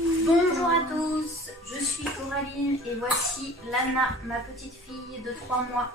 Bonjour à tous, je suis Coraline et voici Lana, ma petite fille de 3 mois.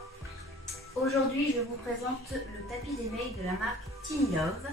Aujourd'hui, je vous présente le tapis d'éveil de la marque Teen Love.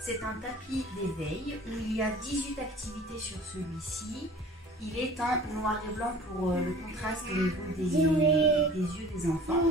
C'est un tapis d'éveil où il y a 18 activités sur celui-ci. Il est en noir et blanc pour euh, le contraste au niveau des, des yeux des enfants.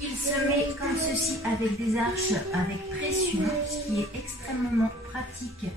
Il se met comme ceci avec des arches avec pression, ce qui est extrêmement pratique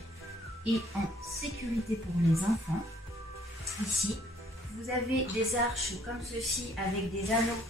et en sécurité pour les enfants. Ici, vous avez des arches comme ceci avec des anneaux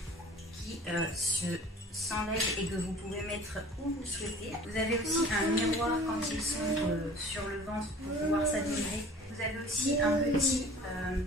qui euh, se s'enlèvent et que vous pouvez mettre où vous souhaitez. Vous avez aussi un miroir quand ils sont euh, sur le ventre pour pouvoir s'admirer. Vous avez aussi un petit euh,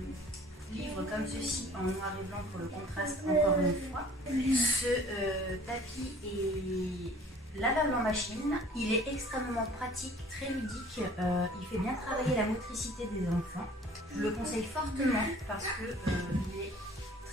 livre comme ceci en noir et blanc pour le contraste encore une fois. Ce tapis est lavable en machine. Il est extrêmement pratique, très ludique. il fait bien travailler la motricité des enfants. Je le conseille fortement parce que il est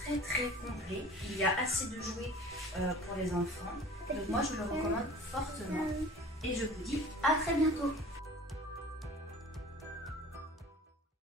très très complet. Il y a assez de jouets euh, pour les enfants. Donc moi je le recommande fortement. Et je vous dis à très bientôt